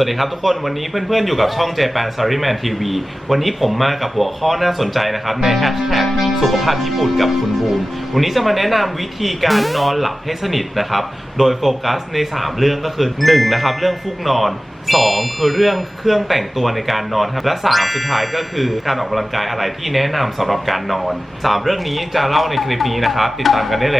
วัสดีครับทุกคนวันนี้เพื่อนๆอยู่กับช่อง Japan Saryman TV วันนี้ผมมากับหัวข้อน่าสนใจนะครับ ในแฮชแท็กสุขภาพญี่ปุ่นกับคุณบูม วันนี้จะมาแนะนำวิธีการนอนหลับให้สนิทนะครับ โดยโฟกัสใน 3 เรื่องก็คือ 1. นะครับเรื่องฟูกนอน 2. คือเรื่องเครื่องแต่งตัวในการนอนครับ และ 3 สุดท้ายก็คือการออกกำลังกายอะไรที่แนะนำสำหรับการนอน 3 เรื่องนี้จะเล่าในคลิปนี้นะครับ ติดตามกันได้เล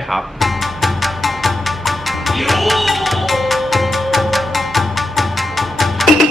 ยครับ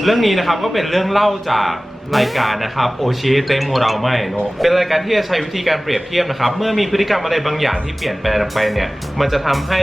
รื่องนี้นะครับก็เป็นเรื่องเล่าจาก รายการนะครับโอชิเตโมเราไม่โนเป็นรายการที่จะใช้วิธีการเปรียบเทียบนะครับ เมื่อมีพฤติกรรมอะไรบางอย่างที่เปลี่ยนแปลงไปเนี่ย มันจะทำให้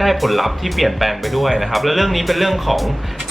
ได้ผลลัพธ์ที่เปลี่ยนแปลงไปด้วยนะครับ และเรื่องนี้เป็นเรื่องของ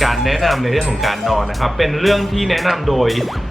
การแนะนำในเรื่องของการนอนนะครับ เป็นเรื่องที่แนะนำโดย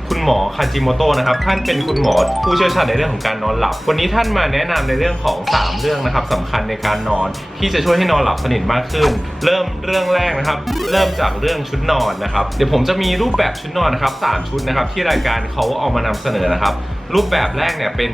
คุณหมอคาจิโมโตะนะครับ ท่านเป็นคุณหมอผู้เชี่ยวชาญในเรื่องของการนอนหลับ วันนี้ท่านมาแนะนำในเรื่องของ 3 เรื่องนะครับสำคัญในการนอน ที่จะช่วยให้นอนหลับสนิทมากขึ้น เริ่มเรื่องแรกนะครับ เริ่มจากเรื่องชุดนอนนะครับ เดี๋ยวผมจะมีรูปแบบชุดนอนนะครับสามชุดนะครับที่รายการเขาเอามานำเสนอนะครับ รูปแบบแรกเนี่ยเป็น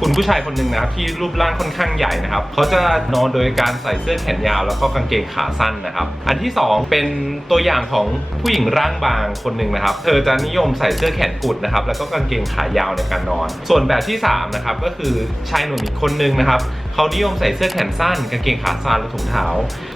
คุณผู้ชายคนหนึ่งนะครับที่รูปร่างค่อนข้างใหญ่นะครับเขาจะนอนโดยการใส่เสื้อแขนยาวแล้วก็กางเกงขาสั้นนะครับ อันที่สองเป็นตัวอย่างของผู้หญิงร่างบางคนหนึ่งนะครับ เธอจะนิยมใส่เสื้อแขนกุดนะครับแล้วก็กางเกงขายาวในการนอน ส่วนแบบที่สามนะครับก็คือชายหนุ่มอีกคนหนึ่งนะครับ เขานิยมใส่เสื้อแขนสั้นกางเกงขาสั้นและถุงเท้า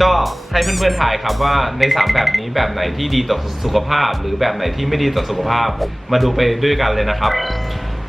ก็ให้เพื่อนๆทายครับว่าในสามแบบนี้แบบไหนที่ดีต่อสุขภาพ หรือแบบไหนที่ไม่ดีต่อสุขภาพ มาดูไปด้วยกันเลยนะครับ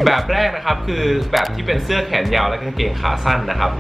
แบบแรกนะครับคือแบบที่เป็นเสื้อแขนยาวและกางเกงขาสั้นนะครับ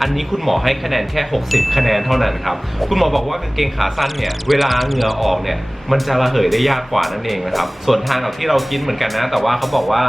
อันนี้คุณหมอให้คะแนนแค่ 60 คะแนนเท่านั้นครับ คุณหมอบอกว่ากางเกงขาสั้นเนี่ย เวลาเหงื่อออกเนี่ย มันจะระเหยได้ยากกว่านั่นเองนะครับ ส่วนทางกับที่เราคิดเหมือนกันนะ แต่ว่าเขาบอกว่า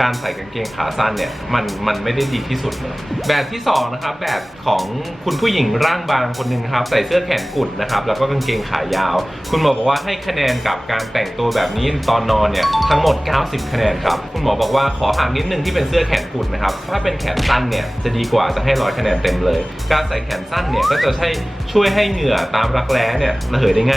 การใส่กางเกงขาสั้นเนี่ย มันมันไม่ได้ดีที่สุดเลยแบบที่สองนะครับแบบของคุณผู้หญิงร่างบางคนหนึ่งครับ ใส่เสื้อแขนกุดนะครับ แล้วก็กางเกงขายาว คุณหมอบอกว่าให้คะแนนกับการแต่งตัวแบบนี้ตอนนอนเนี่ยทั้งหมด 90 คะแนนครับคุณหมอบอกว่าขอหักนิดนึงที่เป็นเสื้อแขนกุดนะครับถ้าเป็นแขนสั้นเนี่ยจะดีกว่าจะให้ร้อยคะแนนเต็มเลย การใส่แขนสั้นเนี่ยก็จะใช้ช่วยให้เหงื่อตามรักแร้เนี่ยระเหยได้ง่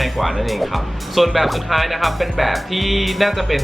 ายกว่านั่นเองครับ ส่วนแบบสุดท้ายนะครับเป็นแบบที่น่าจะเป็น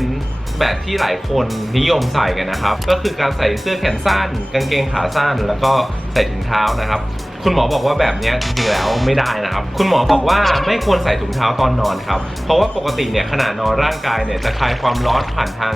แบบที่หลายคนนิยมใส่กันนะครับ ก็คือการใส่เสื้อแขนสั้น กางเกงขาสั้น แล้วก็ใส่ถุงเท้านะครับ คุณหมอบอกว่าแบบเนี้ยจริงๆแล้วไม่ได้นะครับ คุณหมอบอกว่าไม่ควรใส่ถุงเท้าตอนนอนครับ เพราะว่าปกติเนี่ยขณะนอนร่างกายเนี่ยจะคลายความร้อนผ่านทาง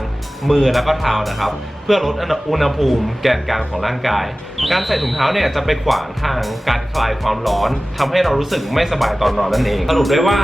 มือแล้วก็เท้านะครับ เพื่อลดอุณหภูมิแกนกลางของร่างกาย การใส่ถุงเท้าเนี่ยจะไปขวางทางการคลายความร้อนทำให้เรารู้สึกไม่สบายตอนนอนนั่นเอง สรุปได้ว่า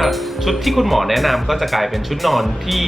ชุดที่คุณหมอแนะนำก็จะกลายเป็นชุดนอนที่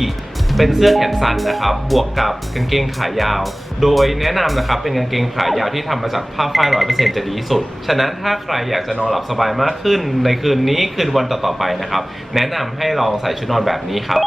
เป็นเสื้อแขนสั้นนะครับ บวกกับกางเกงขายาว โดยแนะนำนะครับเป็นกางเกงขายาวที่ทำมาจากผ้าฝ้ายร้อยเปอร์เซ็นต์จะดีที่สุด ฉะนั้นถ้าใครอยากจะนอนหลับสบายมากขึ้น ในคืนนี้คืนวันต่อๆไปนะครับ แนะนำให้ลองใส่ชุดนอนแบบนี้ครับ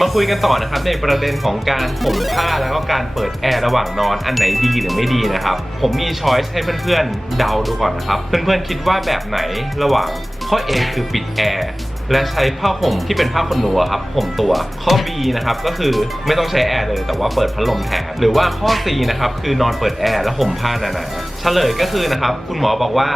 มาคุยกันต่อนะครับในประเด็นของการห่มผ้าแล้วก็การเปิดแอร์ระหว่างนอนอันไหนดีหรือไม่ดีนะครับ ผมมีช้อยส์ให้เพื่อนๆเดาดูก่อนนะครับ เพื่อนๆคิดว่าแบบไหนระหว่างข้อ A คือปิดแอร์ และใช้ผ้าห่มที่เป็นผ้าขนหนูครับห่มตัวข้อ B นะครับก็คือไม่ต้องใช้แอร์เลยแต่ว่าเปิดพัดลมแทนหรือว่าข้อ C นะครับคือนอนเปิดแอร์แล้วห่มผ้าหนาๆเฉลยก็คือนะครับคุณหมอบอกว่า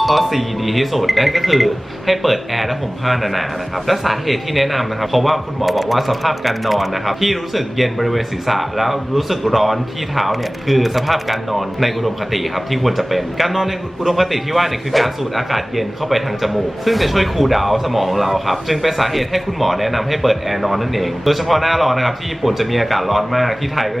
ข้อ C ดีที่สุดนั่นก็คือให้เปิดแอร์และห่มผ้าหนาๆนะครับและสาเหตุที่แนะนำนะครับ เพราะว่าคุณหมอบอกว่าสภาพการนอนนะครับ ที่รู้สึกเย็นบริเวณศีรษะ แล้วรู้สึกร้อนที่เท้าเนี่ยคือสภาพการนอนในอุดมคติครับที่ควรจะเป็นการนอนในอุดมคติที่ว่าเนี่ยคือการสูดอากาศเย็นเข้าไปทางจมูก ซึ่งจะช่วยคูลดาวน์สมองของเราครับจึงเป็นสาเหตุให้คุณหมอแนะนำให้เปิดแอร์นอนนั่นเองโดยเฉพาะหน้าร้อนนะครับที่ญี่ปุ่นจะมีอากาศร้อนมากที่ไทยก็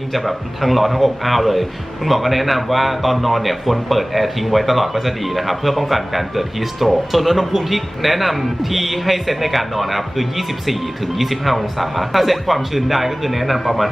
ยิ่งจะแบบทั้งร้อนทั้งอบอ้าวเลย คุณหมอก็แนะนำว่าตอนนอนเนี่ยควรเปิดแอร์ทิ้งไว้ตลอดก็จะดีนะครับเพื่อป้ององกันการเกิด heat stroke ส่วนอุณหภูมิที่แนะนำที่ให้เซตในการนอนนะครับคือ 24 ถึง 25 องศา ถ้าเซตความชื้นได้ก็คือแนะนำประมาณ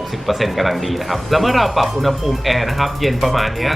50-60%กำลังดีนะครับ แล้วเมื่อเราปรับอุณหภูมิแอร์นะครับ เย็นประมาณนี้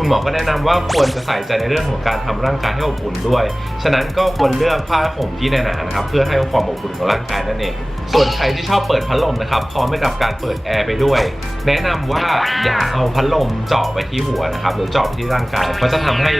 คุณหมอก็แนะนำว่าควรจะใส่ใจในเรื่องของการทำร่างกายให้อบอุ่นด้วย ฉะนั้นก็ควรเลือกผ้าห่มที่หนาๆนะครับ เพื่อให้ความอบอุ่นของร่างกายนั่นเอง ส่วนใครที่ชอบเปิดพัดลมนะครับ พร้อมไปกับการเปิดแอร์ไปด้วย แนะนำว่าอย่าเอาพัดลมเจาะไปที่หัวนะครับ หรือเจาะไปที่ร่างกาย เพราะจะทำให้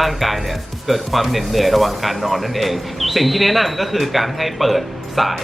ร่างกายเนี่ยเกิดความเหน็ดเหนื่อยระหว่างการนอนนั่นเอง สิ่งที่แนะนำก็คือการให้เปิดสาย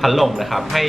พัดลมนะครับ ให้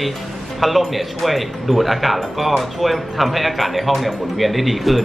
พัดลมเนี่ยช่วยดูดอากาศแล้วก็ช่วยทำให้อากาศในห้องเนี่ยหมุนเวียนได้ดีขึ้น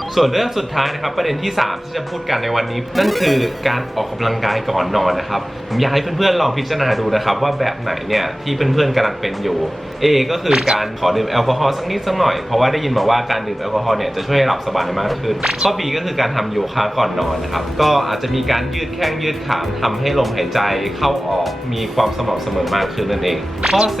ส่วนเรื่องสุดท้ายนะครับ ประเด็นที่ 3 ที่จะพูดกันในวันนี้ นั่นคือการออกกำลังกายก่อนนอนนะครับ ผมอยากให้เพื่อนๆลองพิจารณาดูนะครับ ว่าแบบไหนเนี่ยที่เพื่อนๆกำลังเป็นอยู่ A ก็คือการขอดื่มแอลกอฮอล์สักนิดสักหน่อยเพราะว่าได้ยินมาว่าการดื่มแอลกอฮอล์เนี่ยจะช่วยให้หลับสบายมากขึ้น ข้อ B ก็คือการทำโยคะก่อนนอนนะครับก็อาจจะมีการยืดแข้งยืดขาทำให้ลมหายใจเข้าออกมีความสม่ำเสมอมากขึ้นนั่นเอง ข้อ C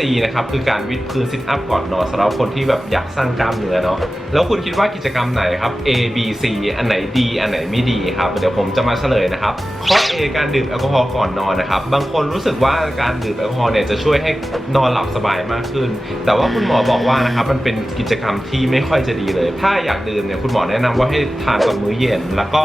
นะครับคือการวิดพื้นซิทอัพก่อนนอนสำหรับคนที่แบบอยากสร้างกล้ามเนื้อเนาะแล้วคุณคิดว่ากิจกรรมไหนครับ A B C อันไหนดีอันไหนไม่ดีครับ เดี๋ยวผมจะมาเฉลยนะครับ ข้อ A การดื่มแอลกอฮอล์ก่อนนอนนะครับ บางคนรู้สึกว่าการดื่มแอลกอฮอล์เนี่ยจะช่วยให้นอนหลับสบายมากขึ้น แต่ว่าคุณหมอบอกว่านะครับมันเป็นกิจกรรมที่ไม่ค่อยจะดีเลย ถ้าอยากดื่มเนี่ยคุณหมอแนะนำว่าให้ทานตอนมื้อเย็น แล้วก็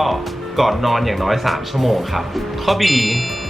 ก่อนนอนอย่างน้อย 3 ชั่วโมงครับ ข้อ B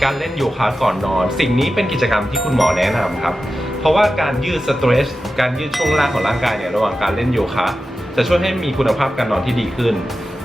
การเล่นโยคะก่อนนอน สิ่งนี้เป็นกิจกรรมที่คุณหมอแนะนำครับ เพราะว่าการยืดสเตรชการยืดช่วงล่างของร่างกายเนี่ยระหว่างการเล่นโยคะ จะช่วยให้มีคุณภาพการนอนที่ดีขึ้น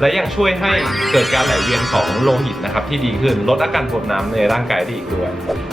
และยังช่วยให้เกิดการไหลเวียนของโลหิตนะครับที่ดีขึ้นลดอาการปวดน้ำในร่างกายได้อีกด้วย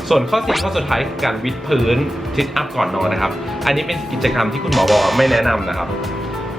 ส่วนข้อสี่ข้อสุดท้ายคือการวิดพื้นทิทอัพก่อนนอนนะครับ อันนี้เป็นกิจกรรมที่คุณหมอบอกไม่แนะนำนะครับ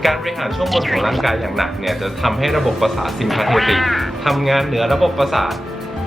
การบริหารช่วงบนของร่างกายอย่างหนักเนี่ยจะทำให้ระบบประสาทซิมพาเทติกทำงานเหนือระบบประสาท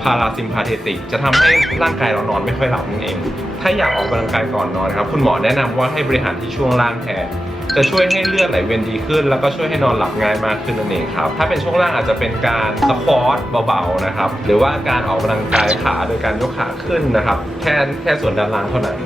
าราซิมพาเทติก จะทำให้ร่างกายเรานอนไม่ค่อยหลับนั่นเอง ถ้าอยากออกกำลังกายก่อนนอนครับ คุณหมอแนะนำว่าให้บริหารที่ช่วงล่างแทน จะช่วยให้เลือดไหลเวียนดีขึ้น แล้วก็ช่วยให้นอนหลับง่ายมากขึ้นนั่นเองครับ ถ้าเป็นช่วงล่างอาจจะเป็นการสควอตเบาๆนะครับ หรือว่าการออกกำลังกายขาโดยการยกขาขึ้นนะครับ แค่แค่ส่วนด้านล่างเท่านั้น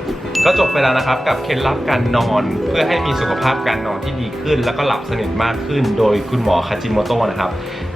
ก็จบไปแล้วนะครับกับเคล็ดลับการนอนเพื่อให้มีสุขภาพการนอนที่ดีขึ้น แล้วก็หลับสนิทมากขึ้น โดยคุณหมอคาจิโมโตะนะครับ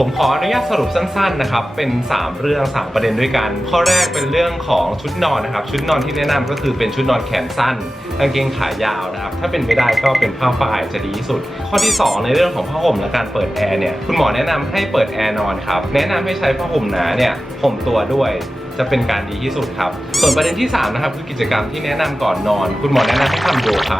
ผมขออนุญาตสรุปสั้นๆนะครับ เป็น 3 เรื่อง 3 ประเด็นด้วยกัน ข้อแรกเป็นเรื่องของชุดนอนนะครับ ชุดนอนที่แนะนำก็คือเป็นชุดนอนแขนสั้นกางเกงขายาวนะครับ ถ้าเป็นไม่ได้ก็เป็นผ้าฝ้ายจะดีที่สุด ข้อที่ 2 ในเรื่องของผ้าห่มและการเปิดแอร์เนี่ย คุณหมอแนะนำให้เปิดแอร์นอนครับ แนะนำให้ใช้ผ้าห่มหนาเนี่ยห่มตัวด้วย จะเป็นการดีที่สุดครับ ส่วนประเด็นที่ 3 นะครับ คือกิจกรรมที่แนะนำก่อนนอน คุณหมอแนะนำให้ทำโยคะ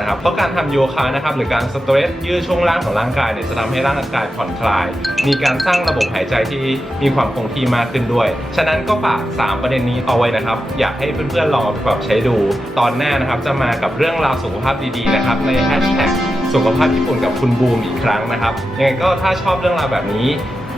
นะครับ เพราะการทำโยคะนะครับหรือการสเตรทยืดช่วงล่างของร่างกายเนี่ยจะทำให้ร่างกายผ่อนคลาย มีการสร้างระบบหายใจที่มีความคงที่มากขึ้นด้วย ฉะนั้นก็ฝาก 3 ประเด็นนี้เอาไว้นะครับ อยากให้เพื่อนๆลองไปปรับใช้ดู ตอนหน้านะครับจะมากับเรื่องราวสุขภาพดีๆนะครับในแฮชแท็กสุขภาพญี่ปุ่นกับคุณบูมอีกครั้งนะครับ ยังไงก็ถ้าชอบเรื่องราวแบบนี้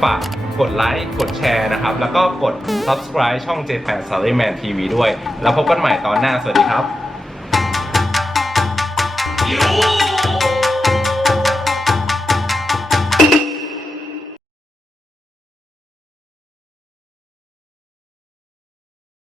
ฝาก กดไลค์กดแชร์นะครับ แล้วก็กด subscribe ช่อง J8 Salaryman TV ด้วย แล้วพบกันใหม่ตอนหน้า สวัสดีครับ